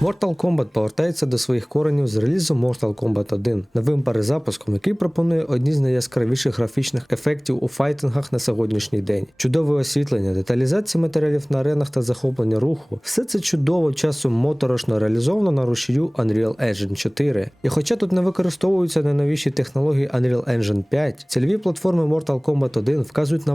Mortal Kombat повертається до своїх коренів з релізу Mortal Kombat 1, новим перезапуском, який пропонує одні з найяскравіших графічних ефектів у файтингах на сьогоднішній день. Чудове освітлення, деталізація матеріалів на аренах та захоплення руху. Все це чудово часом моторошно реалізовано на рушію Unreal Engine 4. І хоча тут не використовуються найновіші технології Unreal Engine 5, цільові платформи Mortal Kombat 1 вказують на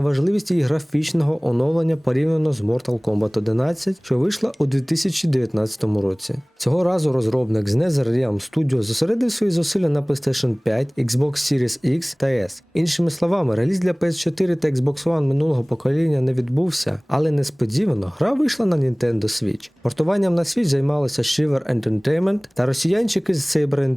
важливість її графічного оновлення порівняно з Mortal Kombat 11, що вийшла у 2019 році. Цього разу розробник з NetherRealm Studio зосередив свої зусилля на PlayStation 5, Xbox Series X та S. Іншими словами, реліз для PS4 та Xbox One минулого покоління не відбувся, але несподівано гра вийшла на Nintendo Switch. Портуванням на Switch займалися Shiver Entertainment та росіянчики з Saber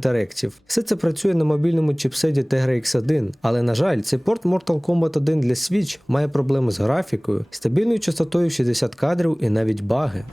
Interactive. Все це працює на мобільному чіпсеті Tegra X1, але на жаль, цей порт Mortal Kombat 1 для Switch має проблеми з графікою, стабільною частотою в 60 кадрів і навіть баги.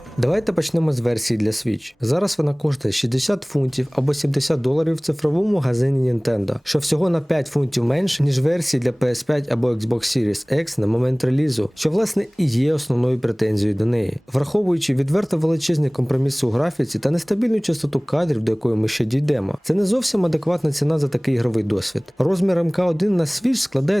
Давайте почнемо з версії для Switch. Зараз вона коштує 60 фунтів або 70 доларів в цифровому магазині Nintendo, що всього на 5 фунтів менше, ніж версії для PS5 або Xbox Series X на момент релізу, що власне і є основною претензією до неї. Враховуючи відверто величезні компроміси у графіці та нестабільну частоту кадрів, до якої ми ще дійдемо, це не зовсім адекватна ціна за такий ігровий досвід. Розмір МК1 на Switch складає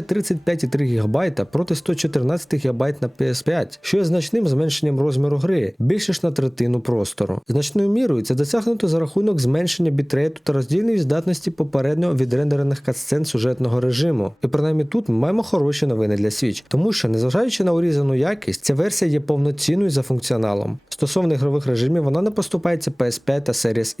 35,3 ГБ проти 114 ГБ на PS5, що є значним зменшенням розміру гри. Більше ж на третину простору. Значною мірою це досягнуто за рахунок зменшення бітрейту та роздільної здатності попередньо відрендерених катсцен сюжетного режиму. І принаймні тут ми маємо хороші новини для Switch, тому що, незважаючи на урізану якість, ця версія є повноцінною за функціоналом. Стосовно ігрових режимів, вона не поступається PS5 та Series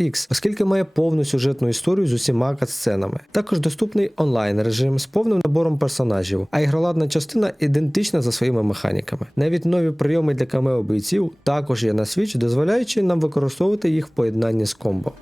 X, оскільки має повну сюжетну історію з усіма катсценами. Також доступний онлайн режим з повним набором персонажів, а ігроладна частина ідентична за своїми механіками. Навіть нові прийоми для камео бійців також є на Switch, дозволяючи нам використовувати їх в поєднанні з комбо.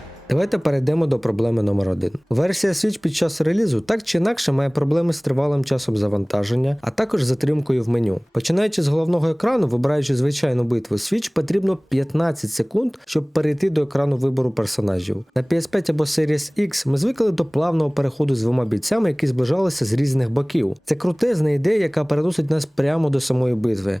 Давайте перейдемо до проблеми номер 1 Версія Switch під час релізу так чи інакше має проблеми з тривалим часом завантаження, а також затримкою в меню. Починаючи з головного екрану, вибираючи звичайну битву, Switch потрібно 15 секунд, щоб перейти до екрану вибору персонажів. На PS5 або Series X ми звикли до плавного переходу з двома бійцями, які зближалися з різних боків. Це крутезна ідея, яка переносить нас прямо до самої битви.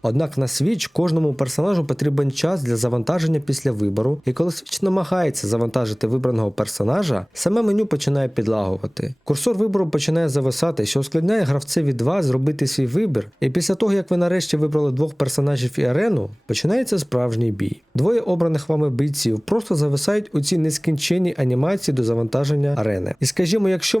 Однак на Switch кожному персонажу потрібен час для завантаження після вибору, і коли Switch намагається завантажити вибраного персонажа, саме меню починає підлагувати. Курсор вибору починає зависати, що ускладняє гравцеві 2 зробити свій вибір, і після того, як ви нарешті вибрали двох персонажів і арену, починається справжній бій. Двоє обраних вами бійців просто зависають у цій нескінченній анімації до завантаження арени. І скажімо, якщо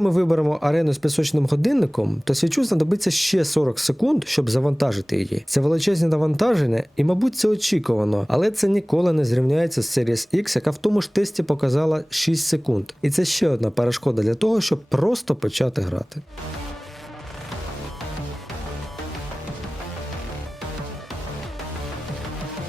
ми виберемо арену з пісочним годинником, то свічу знадобиться ще 40 секунд, щоб завантажити її. Це величезне навантаження, і, мабуть, це очікувано, але це ніколи не зрівняється з Series X, яка в тому ж тесті показала 6 секунд. І це ще одна перешкода для того, щоб просто почати грати.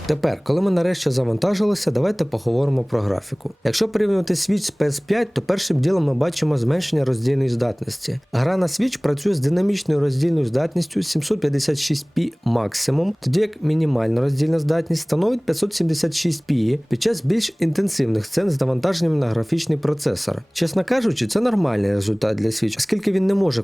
Тепер, коли ми нарешті завантажилися, давайте поговоримо про графіку. Якщо порівнювати Switch з PS5, то першим ділом ми бачимо зменшення роздільної здатності. Гра на Switch працює з динамічною роздільною здатністю 756p максимум, тоді як мінімальна роздільна здатність становить 576p під час більш інтенсивних сцен з навантаженням на графічний процесор. Чесно кажучи, це нормальний результат для Switch, оскільки він не може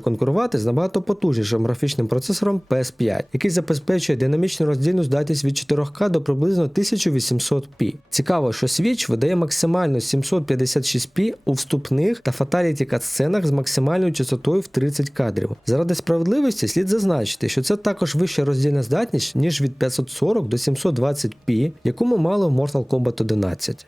конкурувати з набагато потужнішим графічним процесором PS5, який забезпечує динамічну роздільну здатність від 4К до приблизно 1800p. Цікаво, що Switch видає максимально 756p у вступних та фаталіті катсценах з максимальною частотою в 30 кадрів. Заради справедливості слід зазначити, що це також вища роздільна здатність, ніж від 540 до 720p, яку ми мали в Mortal Kombat 11.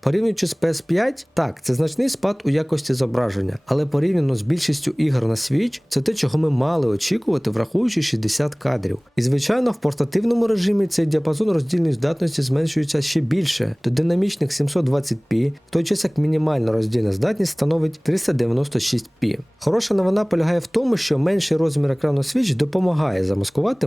Порівнюючи з PS5, так, це значний спад у якості зображення, але порівняно з більшістю ігор на Switch, це те, чого ми мали очікувати, враховуючи 60 кадрів. І звичайно, в портативному режимі цей діапазон роздільної здатності зменшується ще більше до динамічних 720p, в той час як мінімальна роздільна здатність становить 396p. Хороша новина полягає в тому, що менший розмір екрану Switch допомагає замаскувати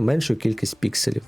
меншу кількість пікселів.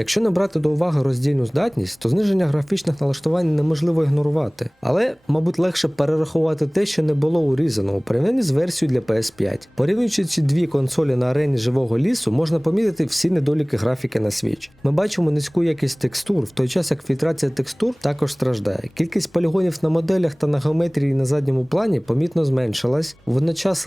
Якщо не брати до уваги роздільну здатність, то зниження графічних налаштувань неможливо ігнорувати. Але, мабуть, легше перерахувати те, що не було урізано у порівнянні з версією для PS5. Порівнюючи ці дві консолі на арені живого лісу, можна помітити всі недоліки графіки на Switch. Ми бачимо низьку якість текстур, в той час як фільтрація текстур також страждає. Кількість полігонів на моделях та на геометрії на задньому плані помітно зменшилась, водночас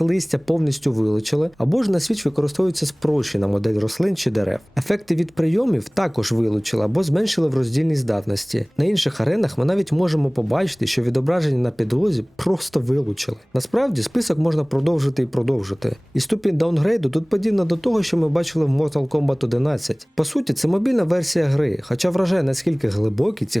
листя повністю вилучили, або ж на Switch використовується спрощена модель рослин чи дерев. Ефекти від прийомів також вилучили або зменшили в роздільній здатності. На інших аренах ми навіть можемо побачити, що відображення на підлозі просто вилучили. Насправді список можна продовжити і продовжити. І ступінь даунгрейду тут подібна до того, що ми бачили в Mortal Kombat 11. По суті, це мобільна версія гри, хоча вражає наскільки глибокі ці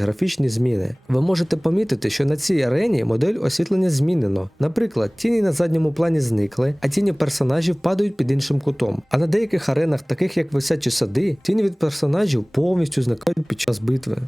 графічні зміни. Ви можете помітити, що на цій арені модель освітлення змінено. Наприклад, тіні на задньому плані зникли, а тіні персонажів падають під іншим кутом. А на деяких аренах, таких як висячі сади, тіні від персонажів повністю зникають під час битви.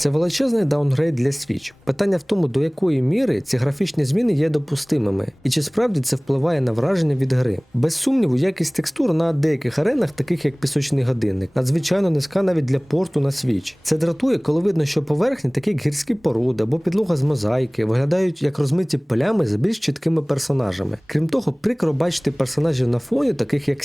Це величезний даунгрейд для Switch. Питання в тому, до якої міри ці графічні зміни є допустимими, і чи справді це впливає на враження від гри. Без сумніву, якість текстур на деяких аренах, таких як пісочний годинник, надзвичайно низька навіть для порту на Switch. Це дратує, коли видно, що поверхні, такі як гірські породи або підлога з мозаїки, виглядають як розмиті полями з більш чіткими персонажами. Крім того, прикро бачити персонажів на фоні, таких як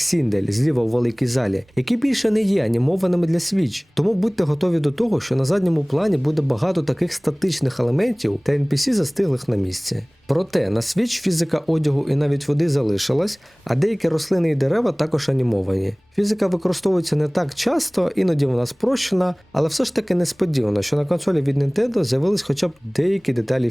Сіндель зліва у великій залі, які більше не є анімованими для Switch. Тому будьте готові до того, що на задньому плані буде багато таких статичних елементів та NPC застиглих на місці. Проте на свіч фізика одягу і навіть води залишилась, а деякі рослини і дерева також анімовані. Фізика використовується не так часто, іноді вона спрощена, але все ж таки несподівано, що на консолі від Nintendo з'явились хоча б деякі деталі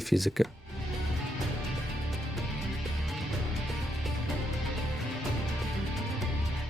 фізики.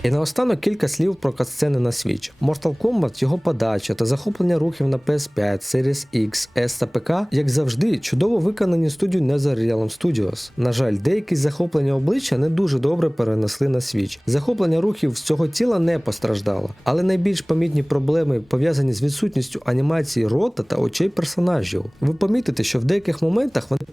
І наостанок кілька слів про катсцени на Switch. Mortal Kombat, його подача та захоплення рухів на PS5, Series X, S та ПК, як завжди, чудово виконані студією Netherrealm Studios. На жаль, деякі захоплення обличчя не дуже добре перенесли на Switch. Захоплення рухів з цього тіла не постраждало, але найбільш помітні проблеми пов'язані з відсутністю анімації рота та очей персонажів. Ви помітите, що в деяких моментах вони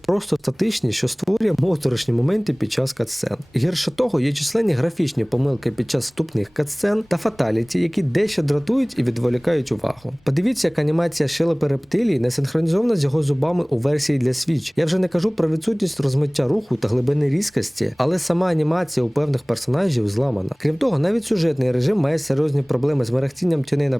просто статичні, що створює моторошні моменти під час катсцен. Гірше того, є численні графічні помилки під час вступних катсцен та фаталіті, які дещо дратують і відволікають увагу. Подивіться, як анімація щелепи рептилії не синхронізована з його зубами у версії для Switch. Я вже не кажу про відсутність розмиття руху та глибини різкості, але сама анімація у певних персонажів зламана. Крім того, навіть сюжетний режим має серйозні проблеми з мерехтінням тіней на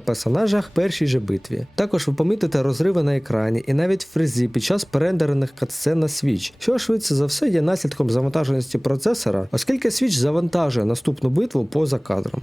персонажах в першій же битві. Також ви помітите розриви на екрані і навіть фрези під час перендерених катсцен на Switch, що швидше за все є наслідком завантаженості процесора, оскільки Switch завантажує наступну битву поза кадром.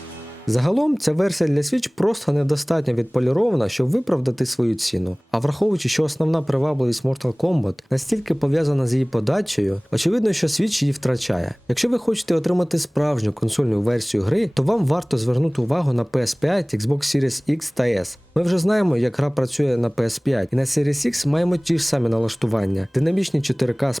Загалом ця версія для Switch просто недостатньо відполірована, щоб виправдати свою ціну. А враховуючи, що основна привабливість Mortal Kombat настільки пов'язана з її подачею, очевидно, що Switch її втрачає. Якщо ви хочете отримати справжню консольну версію гри, то вам варто звернути увагу на PS5, Xbox Series X та S. Ми вже знаємо, як гра працює на PS5, і на Series X маємо ті ж самі налаштування, динамічні 4К з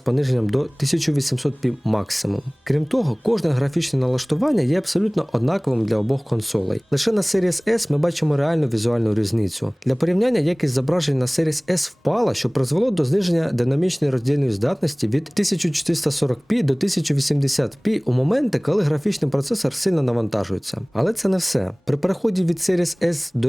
пониженням до 1800p максимум. Крім того, кожне графічне налаштування є абсолютно однаковим для обох консолей. Лише на Series S ми бачимо реальну візуальну різницю. Для порівняння якість зображень на Series S впала, що призвело до зниження динамічної роздільної здатності від 1440p до 1080p у моменти, коли графічний процесор сильно навантажується. Але це не все. При переході від Series S до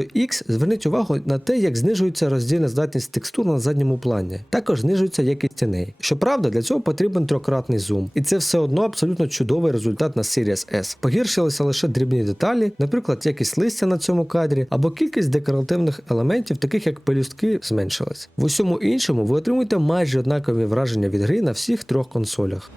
X зверніть увагу на те, як знижується роздільна здатність текстур на задньому плані. Також знижується якість тіней. Щоправда, для цього потрібен трьохкратний зум, і це все одно абсолютно чудовий результат на Series S. Погіршилися лише дрібні деталі, наприклад, якість листя на цьому кадрі, або кількість декоративних елементів, таких як пелюстки, зменшилась. В усьому іншому ви отримуєте майже однакові враження від гри на всіх трьох консолях.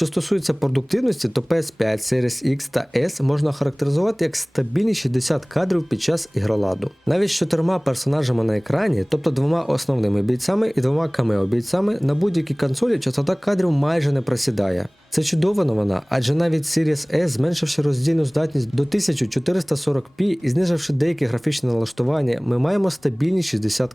Що стосується продуктивності, то PS5, Series X та S можна характеризувати як стабільні 60 кадрів під час ігроладу. Навіть з чотирма персонажами на екрані, тобто двома основними бійцями і двома камео бійцями, на будь-якій консолі частота кадрів майже не просідає. Це чудова новина, адже навіть Series S, зменшивши роздільну здатність до 1440p і зниживши деякі графічні налаштування, ми маємо стабільні 60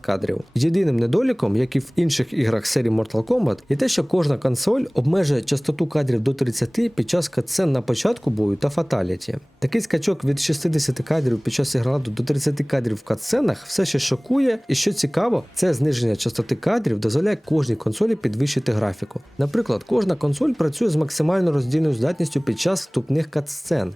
кадрів. Єдиним недоліком, як і в інших іграх серії Mortal Kombat, є те, що кожна консоль обмежує частоту кадрів до 30 під час катсцен на початку бою та фаталіті. Такий скачок від 60 кадрів під час іграду до 30 кадрів в катсценах все ще шокує, і що цікаво, це зниження частоти кадрів дозволяє кожній консолі підвищити графіку. Наприклад, кожна консоль працює з максимально роздільною здатністю під час вступних катсцен.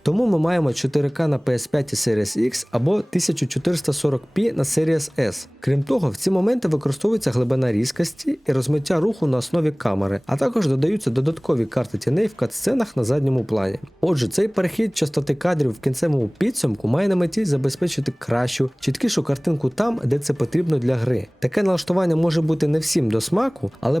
Тому ми маємо 4К на PS5 і Series X або 1440p на Series S. Крім того, в ці моменти використовується глибина різкості і розмиття руху на основі камери, а також додаються додаткові карти тіней в катсценах на задньому плані. Отже, цей перехід частоти кадрів в кінцевому підсумку має на меті забезпечити кращу, чіткішу картинку там, де це потрібно для гри. Таке налаштування може бути не всім до смаку, але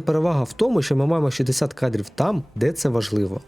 перевага в тому, що ми маємо 60 кадрів там, де це важливо важливо.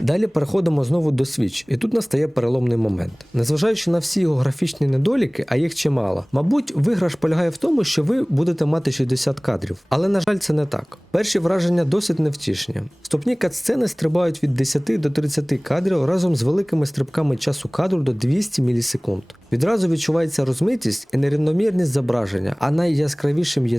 Далі переходимо знову до Switch, і тут настає переломний момент. Незважаючи на всі його графічні недоліки, а їх чимало, мабуть, виграш полягає в тому, що ви будете мати 60 кадрів. Але на жаль, це не так. Перші враження досить невтішні. Вступні катсцени стрибають від 10 до 30 кадрів разом з великими стрибками часу кадру до 200 мілісекунд. Відразу відчувається розмитість і нерівномірність зображення, а найяскравішим є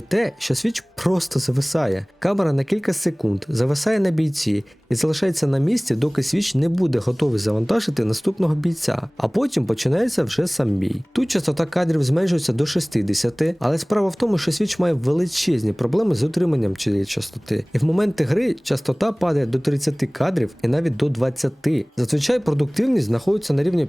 те, що свіч просто зависає. Камера на кілька секунд зависає на бійці і залишається на місці, доки свіч не буде готовий завантажити наступного бійця, а потім починається вже сам бій. Тут частота кадрів зменшується до 60, але справа в тому, що свіч має величезні проблеми з утриманням цієї частоти. І в моменти гри частота падає до 30 кадрів і навіть до 20. Зазвичай продуктивність знаходиться на рівні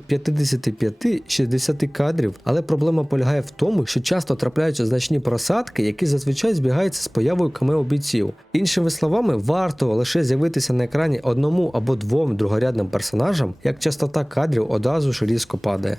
55-60 кадрів, але проблема полягає в тому, що часто трапляються значні просадки, які зазвичай збігаються з появою камео бійців. Іншими словами, варто лише з'явитися на екрані одному або двом другорядним персонажам, як частота кадрів одразу ж різко падає.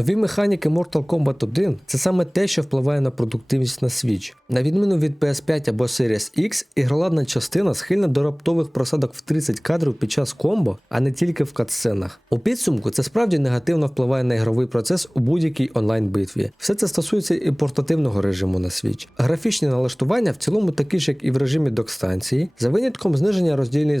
Нові механіки Mortal Kombat 1 це саме те, що впливає на продуктивність на Switch. На відміну від PS5 або Series X, ігроладна частина схильна до раптових просадок в 30 кадрів під час комбо, а не тільки в катсценах. У підсумку це справді негативно впливає на ігровий процес у будь-якій онлайн-битві. Все це стосується і портативного режиму на Switch. Графічні налаштування в цілому такі ж, як і в режимі док-станції, за винятком зниження роздільної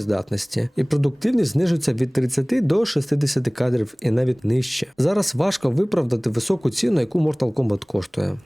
здатності, і продуктивність знижується від 30 до 60 кадрів і навіть нижче. Зараз важко виправдати високу ціну, яку Mortal Kombat коштує.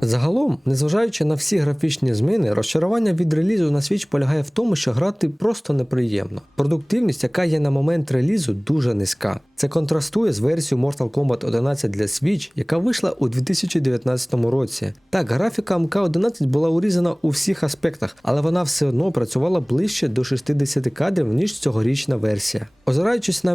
Загалом, незважаючи на всі графічні зміни, розчарування від релізу на Switch полягає в тому, що грати просто неприємно. Продуктивність, яка є на момент релізу, дуже низька. Це контрастує з версією Mortal Kombat 11 для Switch, яка вийшла у 2019 році. Так, графіка МК-11 була урізана у всіх аспектах, але вона все одно працювала ближче до 60 кадрів, ніж цьогорічна версія. Озираючись на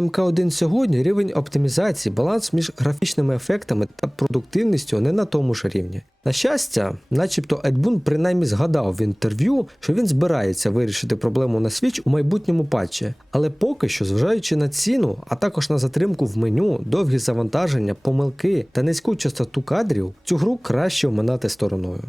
МК1 сьогодні, рівень оптимізації, баланс між графічними ефектами та продуктивністю не на тому ж рівні. На щастя, начебто Едбун принаймні згадав в інтерв'ю, що він збирається вирішити проблему на Switch у майбутньому патчі, але поки що, зважаючи на ціну, а також на затримку в меню, довгі завантаження, помилки та низьку частоту кадрів, цю гру краще оминати стороною.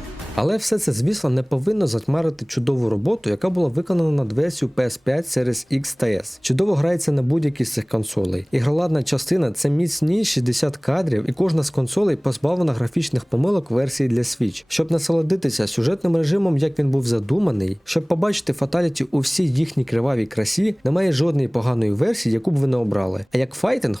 Але все це, звісно, не повинно затьмарити чудову роботу, яка була виконана над версією PS5 Series X та S. Чудово грається на будь-якій з цих консолей. Ігроладна частина це міцні 60 кадрів, і кожна з консолей позбавлена графічних помилок версії для Switch. Щоб насолодитися сюжетним режимом, як він був задуманий, щоб побачити фаталіті у всій їхній кривавій красі, немає жодної поганої версії, яку б ви не обрали. А як файтинг,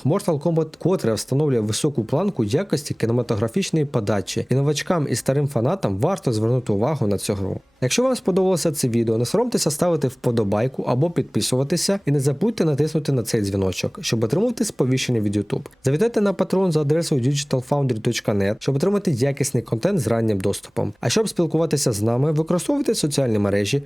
Mortal Kombat котре встановлює високу планку якості кінематографічної подачі, і новачкам і старим фанатам варто звернути увагу на цю гру. Якщо вам сподобалося це відео, не соромтеся ставити вподобайку або підписуватися, і не забудьте натиснути на цей дзвіночок, щоб отримувати сповіщення від YouTube. Завітайте на Patreon за адресою digitalfoundry.net, щоб отримати якісний контент з раннім доступом. А щоб спілкуватися з нами, використовуйте соціальні мережі.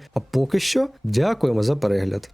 А поки що дякуємо за перегляд.